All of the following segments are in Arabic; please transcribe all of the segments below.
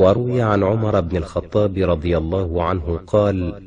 وروي عن عمر بن الخطاب رضي الله عنه قال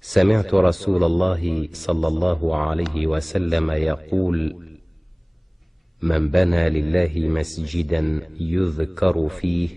سمعت رسول الله صلى الله عليه وسلم يقول من بنى لله مسجدا يذكر فيه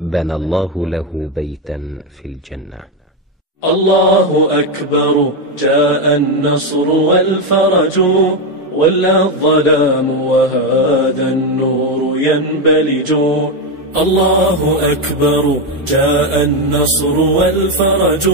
بنى الله له بيتا في الجنة. الله أكبر جاء النصر والفرج ولا الظلام وهذا النور. ينبلج. الله أكبر جاء النصر والفرج.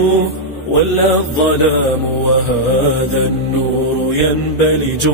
ولا الظلام وهذا النور ينبلج.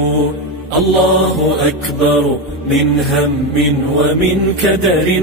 الله أكبر من هم ومن كدر.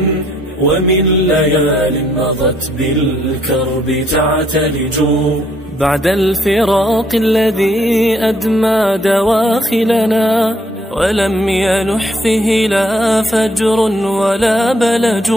ومن ليال مضت بالكرب تعتلج. بعد الفراق الذي أدمى دواخلنا ولم يلح فيه لا فجر ولا بلج.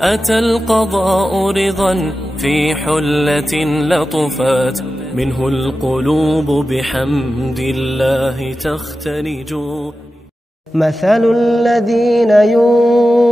أتى القضاء رضا في حلة لطفت منه القلوب بحمد الله تختلج. مثل الذين ينفقون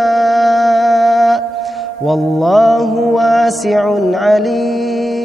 والله واسع عليم.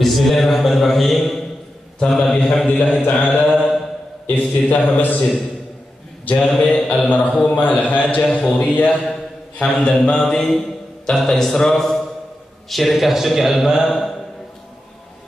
بسم الله الرحمن الرحيم تم بحمد الله تعالى Iftitah masjid Jami al-marhumah al-hajah Huriyah Hamdan Madi Tahta Israf Syirkah Syuki Alma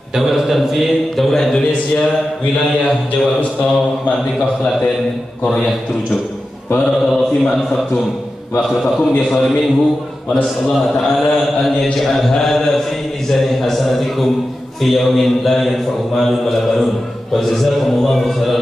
Daulah Tanfid Daulah Indonesia Wilayah Jawa Usta Mandikah Klaten Korea Terujuk Barakallahu fima anfaqtum Wa akhlifakum bi khair minhu Wa nas'allah ta'ala An yaj'al hadha fi mizani hasanatikum في يوم لا ينفع مال ولا بنون وجزاكم الله خيرا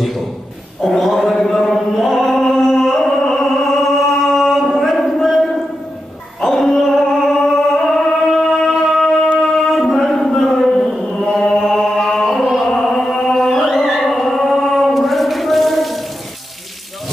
事故。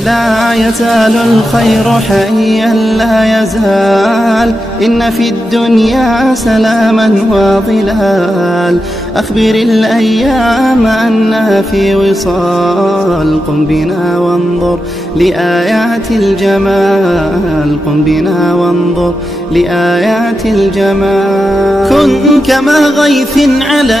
لا يزال الخير حيا لا يزال. إن في الدنيا سلاما وظلال أخبر الأيام أنها في وصال. قم بنا وانظر لآيات الجمال. قم بنا وانظر لآيات الجمال. كن كما غيث على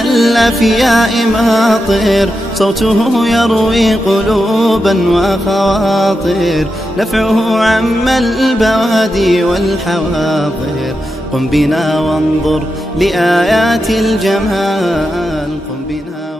الأفياء ماطر. صوته يروي قلوبا وخواطر نفعه عم البوادي والحواضر قم بنا وانظر لآيات الجمال قم بنا